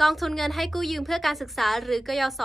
กองทุนเงินให้กู้ยืมเพื่อการศึกษาหรือกยศ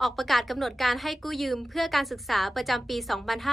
ออกประกาศกำหนดการให้กู้ยืมเพื่อการศึกษาประจำปี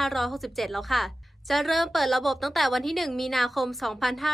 2567 แล้วค่ะ จะเริ่มเปิดระบบตั้งแต่วันที่ 1 มีนาคม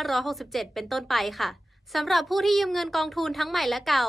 2567 เป็นต้นไปค่ะสำหรับผู้ที่ยืมเงินกองทุนทั้งใหม่และเก่า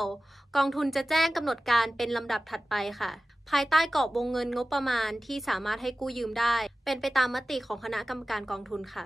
กองทุนจะแจ้งกำหนดการเป็นลำดับถัดไปค่ะ ภายใต้กรอบวงเงินงบประมาณที่สามารถให้กู้ยืมได้ เป็นไปตามมติของคณะกรรมการกองทุนค่ะ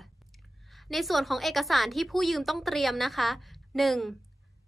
ในส่วนของเอกสารที่ผู้ยืมต้องเตรียมนะคะ 1.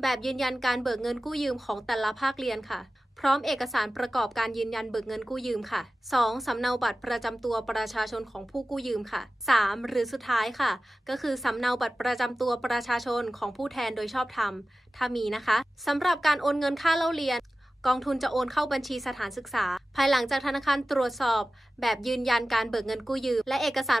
แบบยืนยันการเบิกเงินกู้ยืมของแต่ละภาคเรียนค่ะ พร้อมเอกสารประกอบการยืนยันเบิกเงินกู้ยืมค่ะ 2. สำเนาบัตรประจำตัวประชาชนของผู้กู้ยืมค่ะ 3. หรือสุดท้ายค่ะ ก็คือสำเนาบัตรประจำตัวประชาชนของผู้แทนโดยชอบธรรมถ้ามีนะคะสำหรับการโอนเงินค่าเล่าเรียนกองทุนจะโอนเข้าบัญชีสถานศึกษา ภายหลังจากธนาคารตรวจสอบ แบบยืนยันการเบิกเงินกู้ยืม และเอกสาร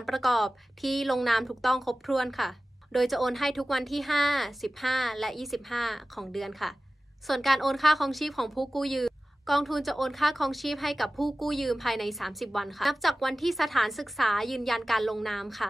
ประกอบที่ลงนามถูกต้องครบถ้วนค่ะ โดยจะโอนให้ทุกวันที่ 5 15 และ 25 ของเดือนค่ะ ส่วนการโอนค่าครองชีพของผู้กู้ยืม กองทุนจะโอนค่าครองชีพให้กับผู้กู้ยืมภายใน 30 วันค่ะ นับจากวันที่สถานศึกษายืนยันการลงนามค่ะ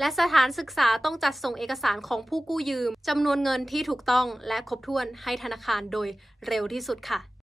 และสถานศึกษาต้องจัดส่งเอกสารของผู้กู้ยืมจำนวนเงินที่ถูกต้องและครบถ้วนให้ธนาคารโดยเร็วที่สุดค่ะ